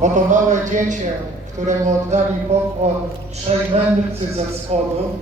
Oto małe dziecię, któremu oddali pokłon trzej mędrcy ze wschodu,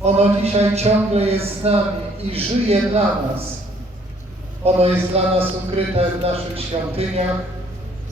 ono dzisiaj ciągle jest z nami i żyje dla nas. Ono jest dla nas ukryte w naszych świątyniach,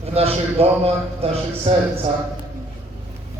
w naszych domach, w naszych sercach.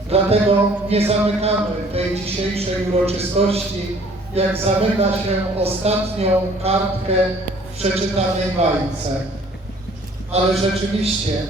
Dlatego nie zamykamy tej dzisiejszej uroczystości, jak zamyka się ostatnią kartkę w przeczytanej bajce. Ale rzeczywiście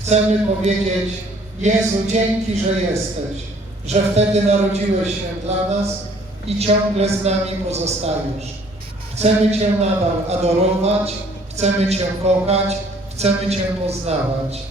chcemy powiedzieć, Jezu, dzięki, że jesteś, że wtedy narodziłeś się dla nas i ciągle z nami pozostajesz. Chcemy Cię nadal adorować, chcemy Cię kochać, chcemy Cię poznawać.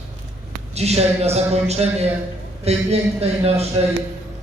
Dzisiaj na zakończenie tej pięknej naszej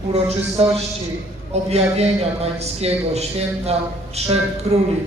uroczystości objawienia Pańskiego, święta Trzech Króli,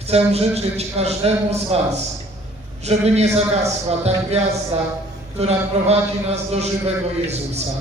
chcę życzyć każdemu z Was, żeby nie zagasła ta gwiazda, która prowadzi nas do żywego Jezusa.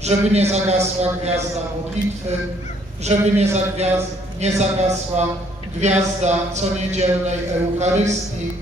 Żeby nie zagasła gwiazda modlitwy, żeby nie, zagwiaz- nie zagasła gwiazda coniedzielnej Eucharystii,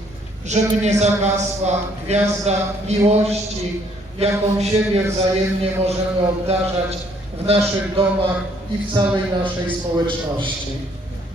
żeby nie zagasła gwiazda miłości, jaką siebie wzajemnie możemy obdarzać w naszych domach i w całej naszej społeczności.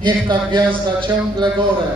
Niech ta gwiazda ciągle gore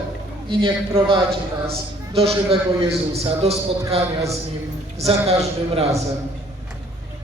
i niech prowadzi nas do żywego Jezusa, do spotkania z Nim za każdym razem.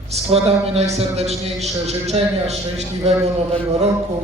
Składamy najserdeczniejsze życzenia szczęśliwego Nowego Roku,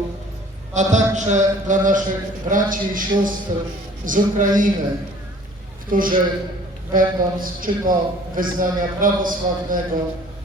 a także dla naszych braci i sióstr z Ukrainy, którzy będąc czy to wyznania prawosławnego,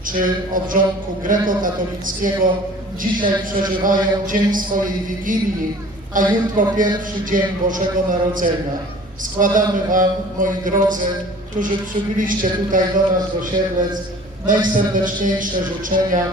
czy obrządku grekokatolickiego, dzisiaj przeżywają dzień swojej Wigilii, a jutro pierwszy dzień Bożego Narodzenia. Składamy Wam, moi drodzy, którzy przybyliście tutaj do nas do Siedlec, najserdeczniejsze życzenia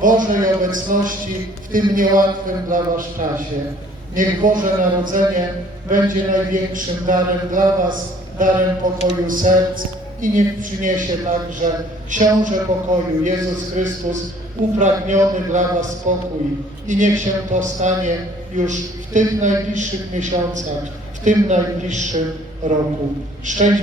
Bożej obecności w tym niełatwym dla Was czasie. Niech Boże Narodzenie będzie największym darem dla Was, darem pokoju serc i niech przyniesie także Książę pokoju, Jezus Chrystus, upragniony dla Was spokój. I niech się to stanie już w tych najbliższych miesiącach, w tym najbliższym roku. Szczęść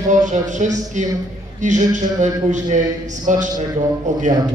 Boże wszystkim i życzymy później smacznego obiadu.